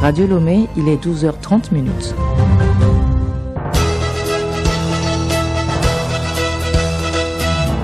Radio Lomé, il est 12h30 minutes.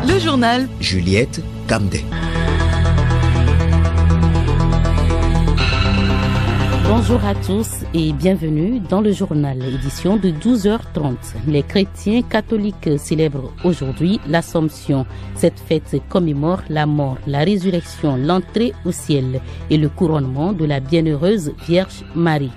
Le journal Juliette Camdet. Bonjour à tous et bienvenue dans le journal, édition de 12h30. Les chrétiens catholiques célèbrent aujourd'hui l'Assomption. Cette fête commémore la mort, la résurrection, l'entrée au ciel et le couronnement de la bienheureuse Vierge Marie.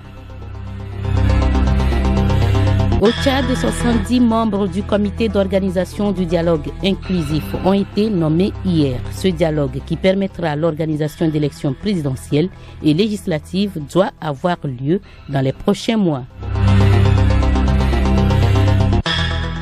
Au Tchad, 70 membres du comité d'organisation du dialogue inclusif ont été nommés hier. Ce dialogue, qui permettra l'organisation d'élections présidentielles et législatives, doit avoir lieu dans les prochains mois.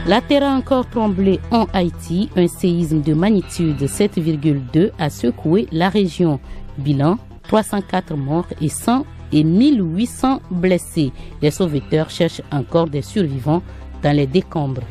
La terre a encore tremblé en Haïti. Un séisme de magnitude 7,2 a secoué la région. Bilan 304 morts et 100 et 1800 blessés. Les sauveteurs cherchent encore des survivants dans les décombres.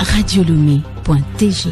Radiolomé.tg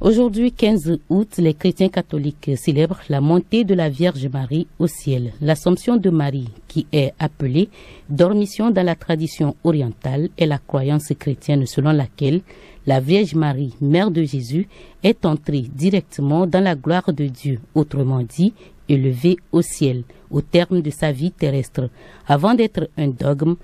Aujourd'hui, 15 août, les chrétiens catholiques célèbrent la montée de la Vierge Marie au ciel, l'Assomption de Marie, qui est appelée dormition dans la tradition orientale, est la croyance chrétienne selon laquelle la Vierge Marie, mère de Jésus, est entrée directement dans la gloire de Dieu, autrement dit, élevée au ciel, au terme de sa vie terrestre. Avant d'être un dogme,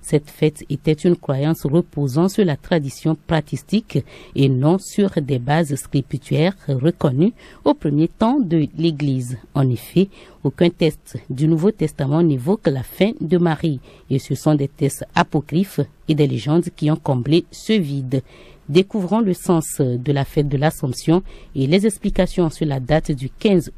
cette fête était une croyance reposant sur la tradition pratistique et non sur des bases scripturaires reconnues au premier temps de l'Église. En effet, aucun texte du Nouveau Testament n'évoque la fin de Marie, et ce sont des textes apocryphes et des légendes qui ont comblé ce vide. Découvrons le sens de la fête de l'Assomption et les explications sur la date du 15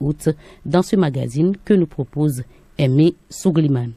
août dans ce magazine que nous propose Aimé Sougliman.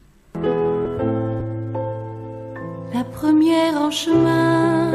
La première en chemin,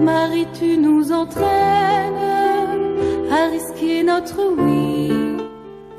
Marie, tu nous entraînes à risquer notre oui.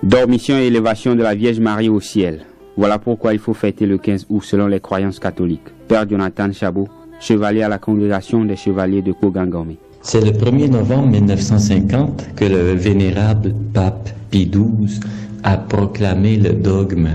Dormition et élévation de la Vierge Marie au ciel. Voilà pourquoi il faut fêter le 15 août selon les croyances catholiques. Père Jonathan Chabot, chevalier à la congrégation des chevaliers de Kogangomé. C'est le 1er novembre 1950 que le vénérable pape Pie XII a proclamé le dogme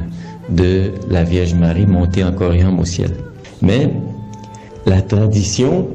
de la Vierge Marie montée en coriandre au ciel. Mais la tradition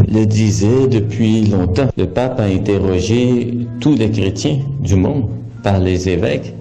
le disait depuis longtemps. Le pape a interrogé tous les chrétiens du monde par les évêques.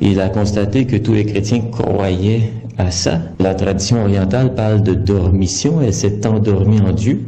Il a constaté que tous les chrétiens croyaient à ça. La tradition orientale parle de dormition, elle s'est endormie en Dieu.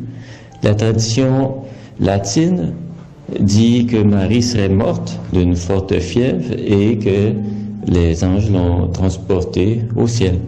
La tradition latine dit que Marie serait morte d'une forte fièvre et que les anges l'ont transportée au ciel.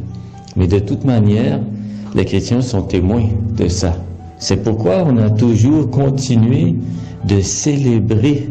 Mais de toute manière, les chrétiens sont témoins de ça. C'est pourquoi on a toujours continué de célébrer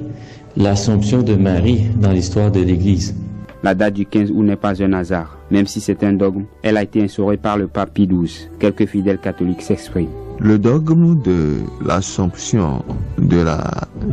l'Assomption de Marie dans l'histoire de l'Église. La date du 15 août n'est pas un hasard. Même si c'est un dogme, elle a été instaurée par le pape Pie XII. Quelques fidèles catholiques s'expriment. Le dogme de l'Assomption de la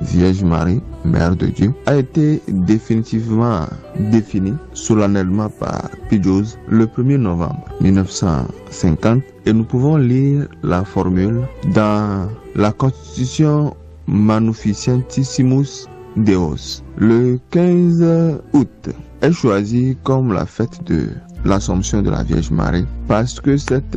Vierge Marie, Mère de Dieu, a été définitivement défini solennellement par XII le 1er novembre 1950 et nous pouvons lire la formule dans la Constitution Manuficientissimus Deus. Le 15 août est choisi comme la fête de l'Assomption de la Vierge Marie parce que cette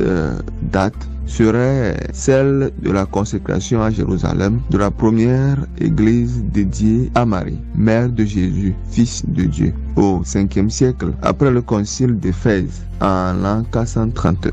euh, date serait celle de la consécration à Jérusalem de la première église dédiée à Marie, mère de Jésus, fils de Dieu, au 5e siècle, après le concile d'Éphèse en l'an 431.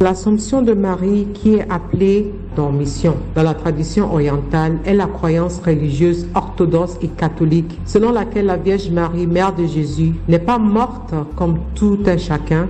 L'Assomption de Marie, qui est appelée dormition dans la tradition orientale, est la croyance religieuse orthodoxe et catholique, selon laquelle la Vierge Marie, mère de Jésus, n'est pas morte comme tout un chacun,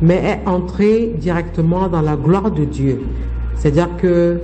mais est entrée directement dans la gloire de Dieu. C'est-à-dire que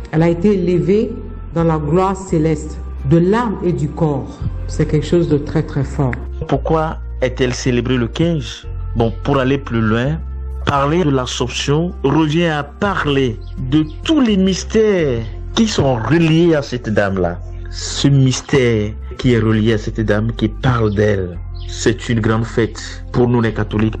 elle a été élevée dans la gloire céleste de l'âme et du corps. C'est quelque chose de très très fort. Pourquoi est-elle célébrée le 15 Bon, pour aller plus loin, parler de l'Assomption revient à parler de tous les mystères qui sont reliés à cette dame-là. Ce mystère qui est relié à cette dame, qui parle d'elle, c'est une grande fête pour nous les catholiques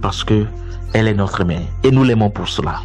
parce que elle est notre mère et nous l'aimons pour cela.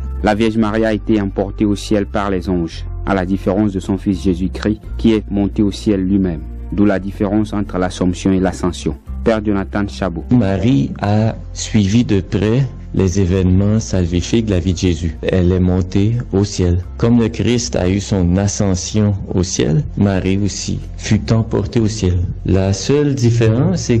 La Vierge Marie a été emportée au ciel par les anges. à la différence de son fils Jésus-Christ qui est monté au ciel lui-même. D'où la différence entre l'Assomption et l'Ascension. Père Jonathan Chabot. Marie a suivi de près les événements salvifiques de la vie de Jésus. Elle est montée au ciel. Comme le Christ a eu son ascension au ciel, Marie aussi fut emportée au ciel. La seule différence, c'est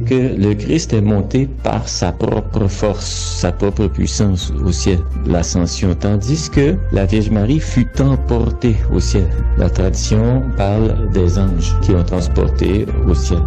que le Christ est monté par sa propre force, sa propre puissance au ciel, l'ascension, tandis que la Vierge Marie fut emportée au ciel. La tradition parle des anges qui ont transporté au ciel.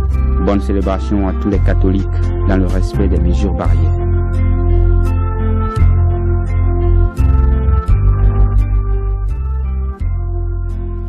Bonne célébration à tous les catholiques dans le respect des mesures barrières.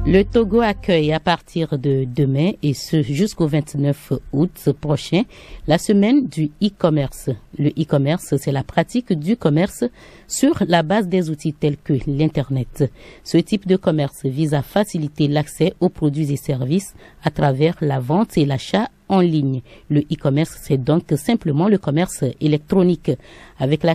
Le Togo accueille à partir de demain et ce jusqu'au 29 août prochain la semaine du e-commerce. Le e-commerce, c'est la pratique du commerce sur la base des outils tels que l'Internet. Ce type de commerce vise à faciliter l'accès aux produits et services à travers la vente et l'achat en. Le e-commerce, c'est donc simplement le commerce électronique. Avec la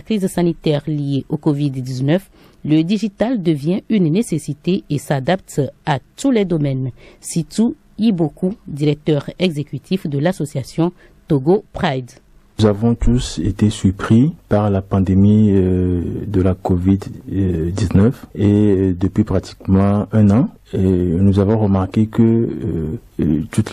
crise sanitaire liée au Covid-19, le digital devient une nécessité et s'adapte à tous les domaines. Sitou Iboku, directeur exécutif de l'association Togo Pride. Nous avons tous été surpris par la pandémie euh, de la Covid-19 et euh, depuis pratiquement un an, nous avons remarqué que euh, toute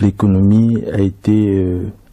l'économie a été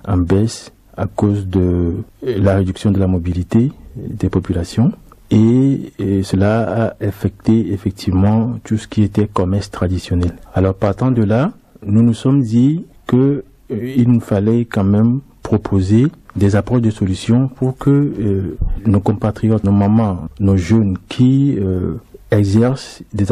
en baisse à cause de la réduction de la mobilité des populations et, cela a affecté effectivement tout ce qui était commerce traditionnel. Alors partant de là, nous nous sommes dit que il nous fallait quand même proposer des approches de solutions pour que euh, nos compatriotes, nos mamans, nos jeunes qui euh, exercent des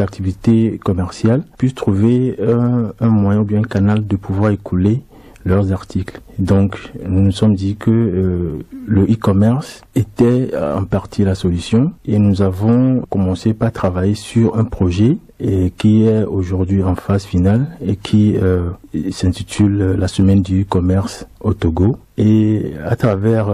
activités commerciales puissent trouver un, un moyen ou bien un canal de pouvoir écouler leurs articles. Donc, nous nous sommes dit que euh, le e-commerce était euh, en partie la solution et nous avons commencé par travailler sur un projet et qui est aujourd'hui en phase finale et qui euh, s'intitule la semaine du commerce au Togo. Et à travers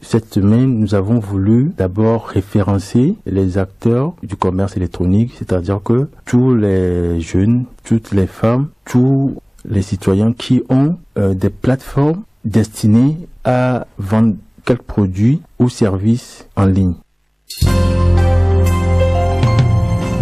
cette semaine, nous avons voulu d'abord référencer les acteurs du commerce électronique, c'est-à-dire que tous les jeunes, toutes les femmes, tous les citoyens qui ont euh, des plateformes destinées à vendre quelques produits ou services en ligne.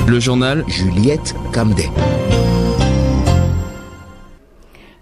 Le journal Juliette Camdet.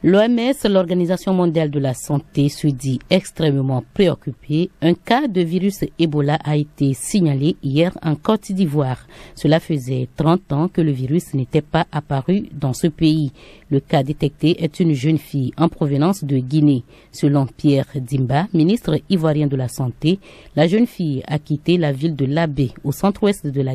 L'OMS, l'Organisation mondiale de la santé, se dit extrêmement préoccupée. Un cas de virus Ebola a été signalé hier en Côte d'Ivoire. Cela faisait 30 ans que le virus n'était pas apparu dans ce pays. Le cas détecté est une jeune fille en provenance de Guinée. Selon Pierre Dimba, ministre ivoirien de la Santé, la jeune fille a quitté la ville de Labé au centre-ouest de la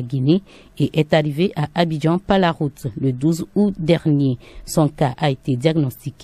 Guinée et est arrivée à Abidjan par la route le 12 août dernier. Son cas a été diagnostiqué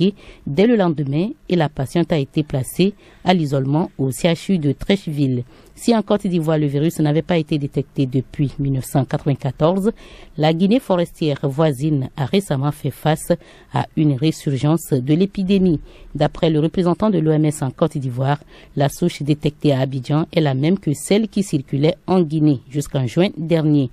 dès le lendemain et la patiente a été placée à l'isolement au CHU de Trècheville. Si en Côte d'Ivoire le virus n'avait pas été détecté depuis 1994, la Guinée forestière voisine a récemment fait face à une résurgence de l'épidémie. D'après le représentant de l'OMS en Côte d'Ivoire, la souche détectée à Abidjan est la même que celle qui circulait en Guinée jusqu'en juin dernier.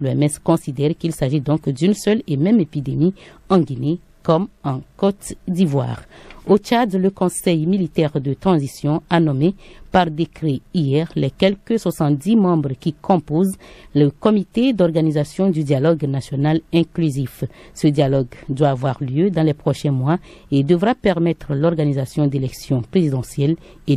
L'OMS considère qu'il s'agit donc d'une seule et même épidémie en Guinée comme en Côte d'Ivoire. Au Tchad, le Conseil militaire de transition a nommé par décret hier les quelques 70 membres qui composent le comité d'organisation du dialogue national inclusif. Ce dialogue doit avoir lieu dans les prochains mois et devra permettre l'organisation d'élections présidentielles et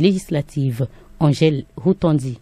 législatives. Angèle Routondi.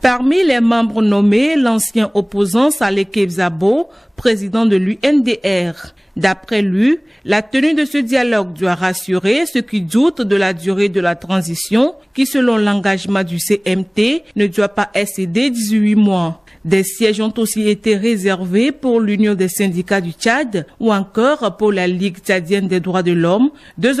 Parmi les membres nommés, l'ancien opposant Saleh Kebzabo, président de l'UNDR. D'après lui, la tenue de ce dialogue doit rassurer ceux qui doutent de la durée de la transition, qui selon l'engagement du CMT ne doit pas excéder 18 mois. Des sièges ont aussi été réservés pour l'Union des syndicats du Tchad ou encore pour la Ligue tchadienne des droits de l'homme, deux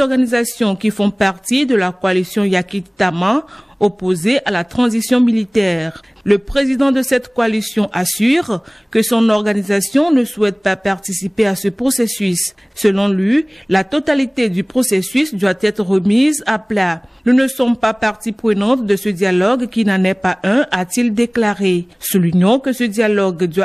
organisations qui font partie de la coalition Yakit Tama opposés à la transition militaire. Le président de cette coalition assure que son organisation ne souhaite pas participer à ce processus. Selon lui, la totalité du processus doit être remise à plat. Nous ne sommes pas partie prenante de ce dialogue qui n'en est pas un, a-t-il déclaré. Soulignons que ce dialogue doit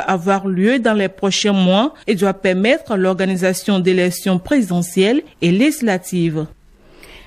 avoir lieu dans les prochains mois et doit permettre l'organisation d'élections présidentielles et législatives.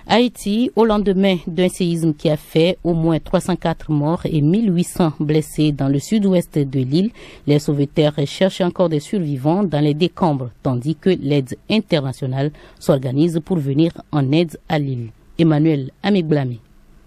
Haïti, au lendemain d'un séisme qui a fait au moins 304 morts et 1800 blessés dans le sud-ouest de l'île, les sauveteurs cherchent encore des survivants dans les décombres, tandis que l'aide internationale s'organise pour venir en aide à l'île. Emmanuel Amigblami.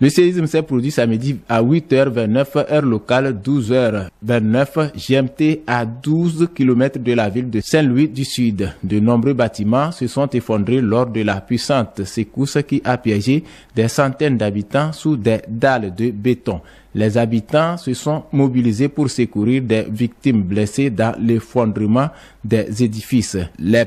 Le séisme s'est produit samedi à 8h29 heure locale, 12h29 GMT à 12 km de la ville de Saint-Louis du Sud. De nombreux bâtiments se sont effondrés lors de la puissante secousse qui a piégé des centaines d'habitants sous des dalles de béton. Les habitants se sont mobilisés pour secourir des victimes blessées dans l'effondrement des édifices. Les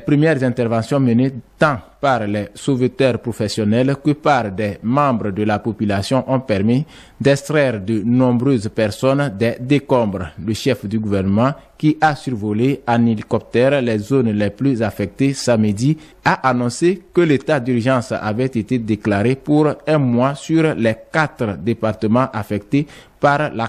premières interventions menées tant par les sauveteurs professionnels que par des membres de la population ont permis d'extraire de nombreuses personnes des décombres. Le chef du gouvernement qui a survolé en hélicoptère les zones les plus affectées samedi, a annoncé que l'état d'urgence avait été déclaré pour un mois sur les quatre départements affectés par la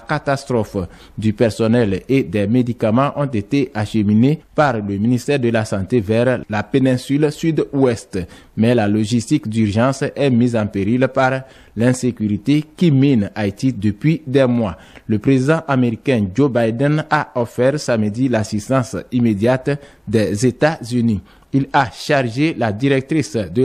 catastrophe. Du personnel et des médicaments ont été acheminés par le ministère de la Santé vers la péninsule sud-ouest. Mais la logistique d'urgence est mise en péril par l'insécurité qui mine Haïti depuis des mois. Le président américain Joe Biden a offert samedi l'assistance immédiate des États-Unis. Il a chargé la directrice de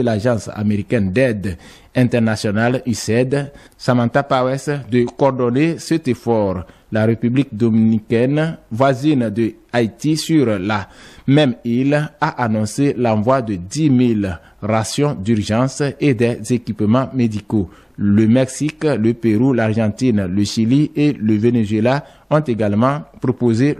l'agence américaine d'aide internationale USAID, Samantha Powers, de coordonner cet effort. La République dominicaine, voisine de Haïti sur la même île, a annoncé l'envoi de 10 000 rations d'urgence et des équipements médicaux. Le Mexique, le Pérou, l'Argentine, le Chili et le Venezuela ont également proposé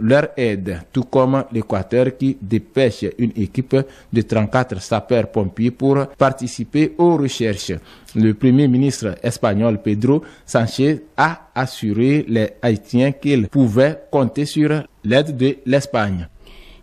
leur aide, tout comme l'Équateur qui dépêche une équipe de 34 sapeurs-pompiers pour participer aux recherches. Le premier ministre espagnol Pedro Sánchez a assuré les Haïtiens qu'ils pouvaient compter sur l'aide de l'Espagne.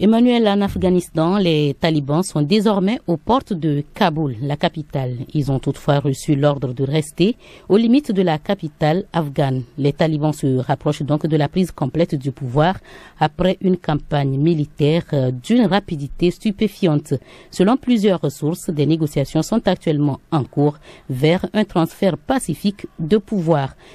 Emmanuel, en Afghanistan, les talibans sont désormais aux portes de Kaboul, la capitale. Ils ont toutefois reçu l'ordre de rester aux limites de la capitale afghane. Les talibans se rapprochent donc de la prise complète du pouvoir après une campagne militaire euh, d'une rapidité stupéfiante. Selon plusieurs ressources, des négociations sont actuellement en cours vers un transfert pacifique de pouvoir.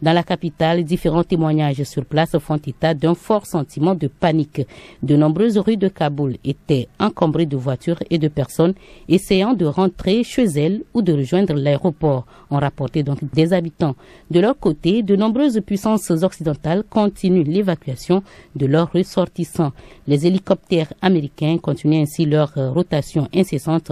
Dans la capitale, différents témoignages sur place font état d'un fort sentiment de panique. De nombreuses rues de Kaboul était encombré de voitures et de personnes essayant de rentrer chez elles ou de rejoindre l'aéroport, ont rapporté donc des habitants. De leur côté, de nombreuses puissances occidentales continuent l'évacuation de leurs ressortissants. Les hélicoptères américains continuent ainsi leur rotation incessante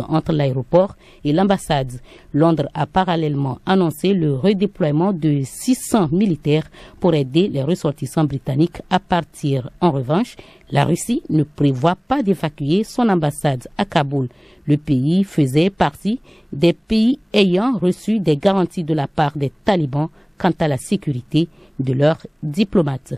entre l'aéroport et l'ambassade. Londres a parallèlement annoncé le redéploiement de 600 militaires pour aider les ressortissants britanniques à partir. En revanche, la Russie ne prévoit pas d'évacuer son ambassade à Kaboul. Le pays faisait partie des pays ayant reçu des garanties de la part des talibans quant à la sécurité de leurs diplomates.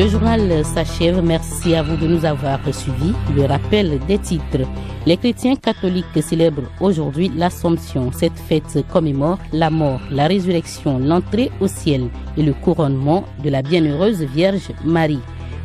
Le journal s'achève. Merci à vous de nous avoir suivis. Le rappel des titres. Les chrétiens catholiques célèbrent aujourd'hui l'Assomption. Cette fête commémore la mort, la résurrection, l'entrée au ciel et le couronnement de la bienheureuse Vierge Marie.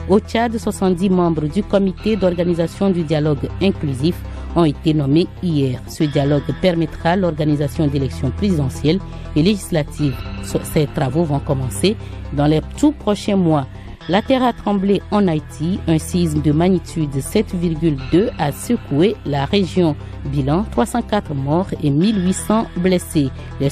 Au Tchad, 70 membres du comité d'organisation du dialogue inclusif ont été nommés hier. Ce dialogue permettra l'organisation d'élections présidentielles et législatives. Ces travaux vont commencer dans les tout prochains mois. La terre a tremblé en Haïti. Un séisme de magnitude 7,2 a secoué la région. Bilan 304 morts et 1800 blessés. Les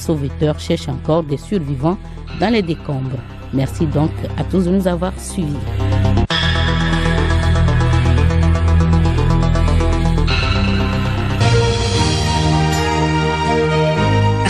sauveteurs cherchent encore des survivants dans les décombres. Merci donc à tous de nous avoir suivis.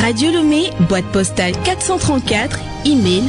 Radio Lomé, boîte postale 434, email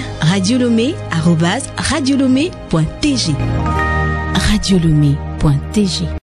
radiolomé.tg. Radiolomé.tg.